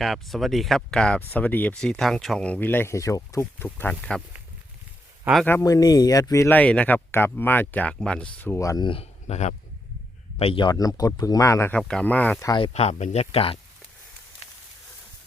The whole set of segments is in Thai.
กราบสวัสดีครับกราบสวัสดีเอฟซีทางช่องวิไลให้โชคทุกทุกท่านครับอาครับมือนี้แอดวิไลนะครับ กลับมาจากบ้านสวนนะครับ ไปหยอดน้ำกดพึ่งมานะครับกลับมาถ่ายภาพบรรยากาศ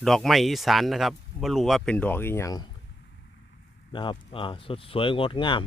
ดอกไม้อีสานนะครับไม่รู้ว่าเป็นดอกอีหยังนะครับอ่าสดสวยงดงาม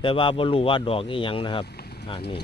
แต่ว่าไม่รู้ว่าดอกอีหยังนะครับอ่านี่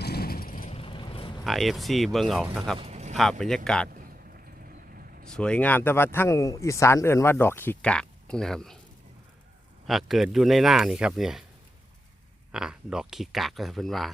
อาเอฟซีเบิ่งเอานะครับ ภาพบรรยากาศ สวยงามแต่ว่าทั้งอีสานเอื่นว่าดอกขีกากนะครับเกิดอยู่ในหน้านี่ครับเนี่ยอดอกขีกากก็เป็นว่า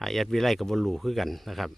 อาเอดวิไลกับบลูคือกันนะครับ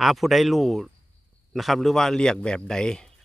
อาผู้ใดรู้นะครับ หรือว่าเรียกแบบใด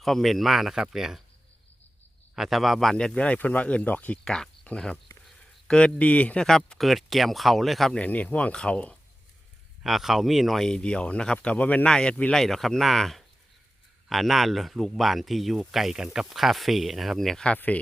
คอมเมนต์มานะครับเนี่ยอาต่ว่าบ้านเอดวิไลเพิ่อนว่าเอื่นดอกขีกากนะครับ เกิดดีนะครับ เกิดแกมเขาเลยครับเนี่ยนี่ห่วงเขาอาเขามีหน่อยเดียวนะครับกับว่าเป็นหน้าเอดวิไลดอกครับหน้า หน้าลูกบ้านที่อยู่ใกล้กันกับคาเฟ่นะครับเนี่ยคาเฟ่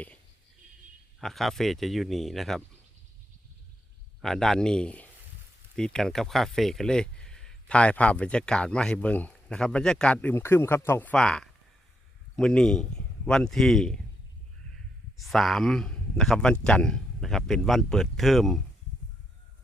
คาเฟ่จะอยู่นี่นะครับอ่าด้านนี้ติดกันกับคาเฟ่กันเลยถ่ายภาพบรรยากาศมาให้เบิงนะครับ บรรยากาศอึมครึมครับท้องฟ้ามื้อนี้วันที่สามนะครับวันจันทร์นะครับเป็นวันเปิดเทอม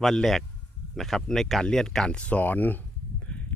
วันแรกนะครับในการเรียนการสอน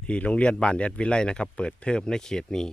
ที่โรงเรียนบ้านแอดวิไลนะครับ เปิดเทอมในเขตนี้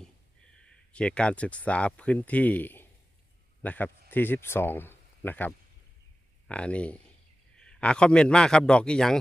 เขตการศึกษาพื้นที่นะครับที่ 12 นะครับอันนี้อ่าคอมเมนต์มากครับดอกอีหยัง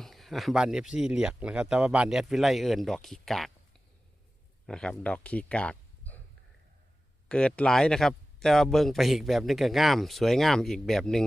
บ้านเอฟซีเรียกนะครับ แต่ว่าบ้านแอดวิไลเอิญดอกขี้กากนะครับ ดอกขี้กาก เกิดหลายนะครับ แต่ว่าเบิ่งไปอีกแบบหนึงก็งาม สวยงามอีกแบบหนึ่ง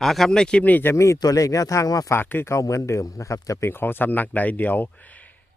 อ่าครับในคลิปนี้จะมีตัวเลขแนวทางมาฝากคือเก่าเหมือนเดิมนะครับ จะเป็นของสำนักใดเดี๋ยว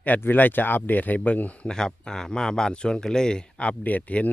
แอดวิไลจะอัปเดตให้เบิ่งนะครับอ่ามาบ้านสวนกันเลยอัปเดตเห็น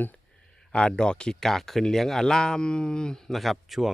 อ่าดอกขีกากขึ้นเลี้ยงอารามนะครับ ช่วง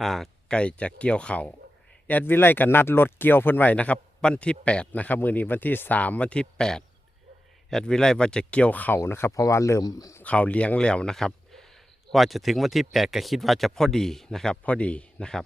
อ่าใกล้จะเกี่ยวเขาวแอดวิไลก็นัดรถเกี่ยวเพิ่นไว้นะครับ วันที่ 8 นะครับ มือนี้วันที่ 3 วันที่ 8 แอดวิไลว่าจะเกี่ยวเขานะครับ เพราะว่าเริ่มเข่าเลี้ยงแล้วนะครับกว่าจะถึงวันที่ 8 ก็คิดว่าจะพอดีนะครับ พอดีนะครับ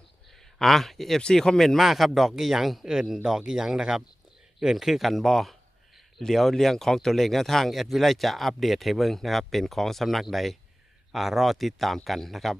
อะเอฟซีคอมเมนต์มากครับ ดอกกี่ยังเอิญดอกกี่ยังนะครับ เอื่นคือกันบอเดี๋ยวเรียงของตัวเลขแนวทางแอดวิไลจะอัปเดตให้เบิ่งนะครับ เป็นของสำนักใดอ่ารอติดตามกันนะครับ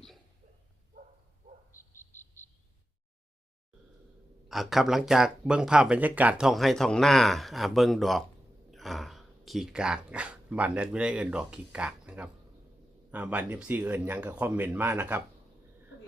อะครับหลังจากเบิ่งภาพบรรยากาศท้องให้ท้องหน้าอ่าเบิ่งดอกอ่าขีกากบ้านแอดวิไลเอินดอกขีกากนะครับอ่าบ้านเอฟซีเอินยังก็คอมเมนต์มากนะครับ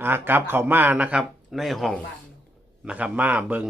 อ่ากลับเขามานะครับ ในห้องนะครับ มาเบิง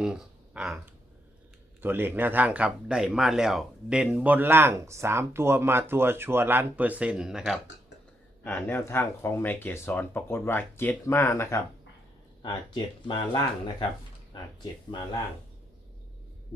อ่า ตัวเลขแนวทางครับได้มาแล้วเด่นบนล่าง 3 ตัวมาตัวชัวร์ล้านเปอร์เซ็นต์นะครับอ่าแนวทางของแมเกศรปรากฏว่าเจ็ดมานะครับอ่าเจ็ดมาล่างนะครับอ่าเจ็ดมาล่าง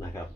นะครับ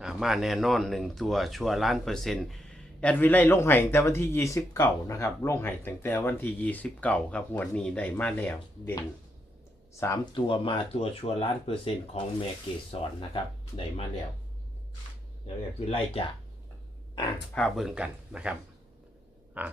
อ่ามาแน่นอนหนึ่งตัวชัวร์ล้านเปอร์เซ็นต์แอดวิไลลงไห้ตั้งแต่วันที่ 29 นะครับลงไห้ตั้งแต่วันที่ 29 ครับงวดนี้ได้มาแล้วเด่น สามตัวมาตัวชัวร์ล้านเปอร์เซ็นต์ของแม่เกสรนนะครับได้มาแล้วเดี๋ยวคือไล่จากอะภาพเบิ่งกันนะครับอะ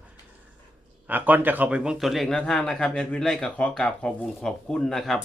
อะก่อนจะเข้าไปเบิ่งตัวเลขหน้าทางนะครับแอดวินไล่ก็ขอกราบขอบุญขอบคุณนะครับ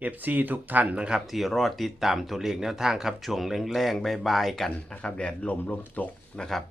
เอฟซีทุกท่านนะครับที่รอดติดตามตัวเลขแนวทางครับช่วงแรงๆบายๆกันนะครับแดดลมลมตกนะครับ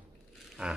อะ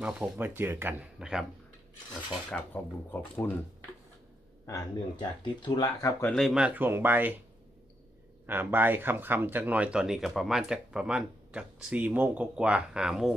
มาพบมาเจอกันนะครับ ขอกราบขอบบุญขอบคุณเนื่องจากติดธุระครับก็เลยมาช่วงใบ่ายอ่าบ่ายคำคำจักหน่อยตอนนี้ก็ประมาณจักประมาณจักสี่โมงกว่าห้าโมง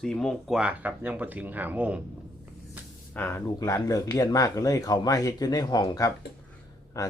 สี่โมงกว่าครับยังไปถึงห้าโมงลูกหลานเลิกเรียนมากก็เลยเขามาเฮ็ดอยู่ในห้องครับ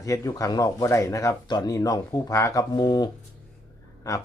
เฮ็ดอยู่ข้างนอกบ่ได้นะครับ ตอนนี้น้องผู้พากับมู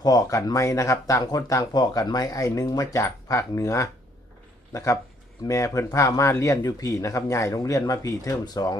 พ่อกันไหมนะครับ ต่างคนต่างพ่อกันไหมไอ้หนึงมาจากภาคเหนือนะครับ แม่เพิ่นพามาเรียนอยู่พี่นะครับใหญ่โรงเรียนมาพี่เทอมสอง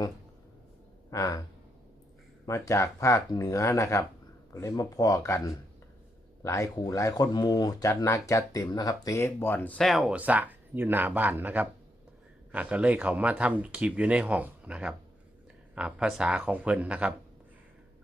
อ่า มาจากภาคเหนือนะครับก็เลยมาพ่อกัน หลายคู่หลายคนมูจัดนักจัดเต็มนะครับ เตะบอลแซวสะอยู่หน้าบ้านนะครับอ่าก็เลยเขามาทำคลิปอยู่ในห้องนะครับอ่าภาษาของเพิ่นนะครับ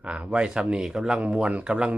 อ่าไว้สำนีกำลังมวนกำลัง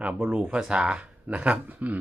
อ่าบรูภาษานะครับ อืม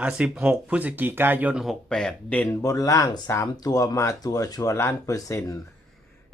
อ่16พฤศจิกายน 68 เด่นบนล่าง 3 ตัวมาตัวชัวร์ล้านเปอร์เซ็นต์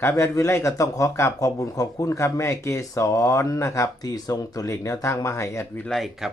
ครับแอดวิไลก็ต้องขอกราบขอบบุญขอบคุณครับแม่เกสรนนะครับ ที่ทรงตัวเลขแนวทางมาให้แอดวิไลครับ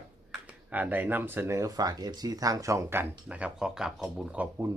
อ่าได้นำเสนอฝากเอฟซีทางช่องกันนะครับขอกราบขอบบุญขอบคุณ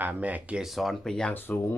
อ่าแม่เกสรไปอย่างสูง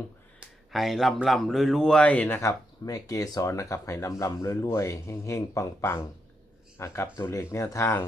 ให้ลำลำรวยๆนะครับแม่เกสรนะครับให้ลำลำรวยๆเฮ้งๆปังๆอ่ากับตัวเลขแนวทาง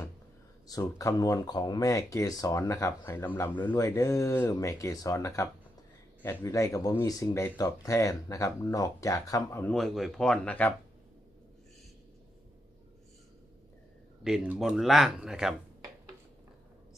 สูตรคำนวณของแม่เกสรนะครับ ให้ลำลำรวยๆเด้อแม่เกสรนะครับแอดวิไลกับบ่มีสิ่งใดตอบแทนนะครับ นอกจากคำอำนวยอวยพรนะครับ เด่นบนล่างนะครับ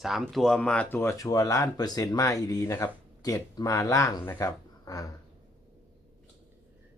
สามตัวมาตัวชัวร์ล้านเปอร์เซ็นต์มาอีดีนะครับเจ็ดมาล่างนะครับอ่า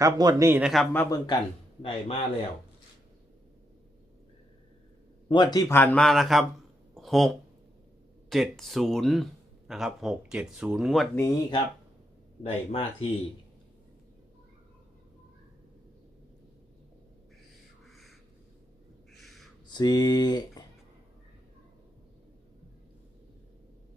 ครับงวดนี้นะครับมาเบิ่งกันได้มาแล้ว งวดที่ผ่านมานะครับ หกเจ็ดศูนย์นะครับหกเจ็ดศูนย์งวดนี้ครับ ได้มาที่สี่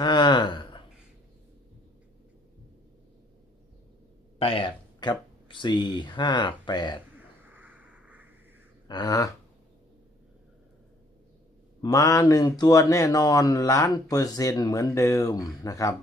ห้าแปดครับสี่ห้าแปดอ่า มาหนึ่งตัวแน่นอนล้านเปอร์เซ็นต์เหมือนเดิมนะครับ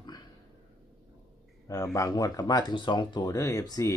บางงวดกับมาถึงสองตัวเด้อเอฟซี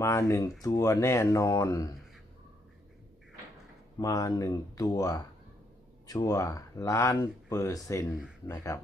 มาหนึ่งตัวแน่นอน มาหนึ่งตัวชั่วล้านเปอร์เซ็นต์นะครับ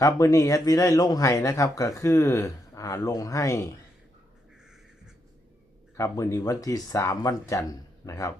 ครับมือนี้แอดวีได้ลงให้นะครับก็คืออ่าลงให้ ครับมือนี้วันที่สามวันจันทร์นะครับ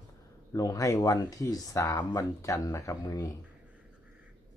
ลงให้วันที่สามวันจันทร์นะครับมือนี้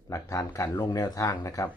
หลักฐานการลงแนวทางนะครับ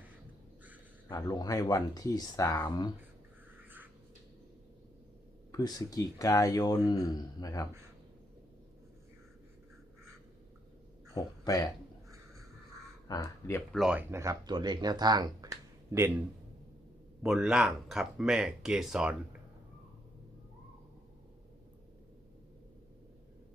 ลงให้วันที่สามพฤศจิกายนนะครับหกแปด อ่าเรียบร้อยนะครับ ตัวเลขแนวทางเด่นบนล่างครับแม่เกสร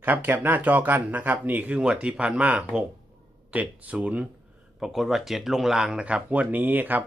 ครับแคปหน้าจอกันนะครับ นี่คืองวดที่ผ่านมา6 7 0 ปรากฏว่า 7 ลงล่างนะครับ งวดนี้ครับ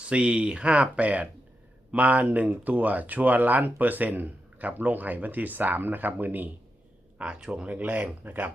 4 5 8 มา 1 ตัวชัวร์ล้านเปอร์เซ็นต์ครับลงไห้วันที่ 3 นะครับ มือนี้อ่าช่วงแรงๆนะครับ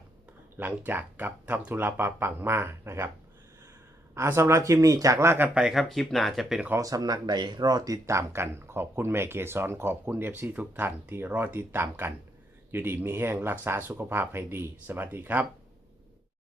หลังจากกับทำธุระปาปังมานะครับอาสำหรับคลิปนี้จากลากันไปครับคลิปหน้าจะเป็นของสำนักใดรอติดตามกัน ขอบคุณแม่เกสรขอบคุณเอฟซีทุกท่านที่รอติดตามกัน อยู่ดีมีแห้งรักษาสุขภาพให้ดี สวัสดีครับ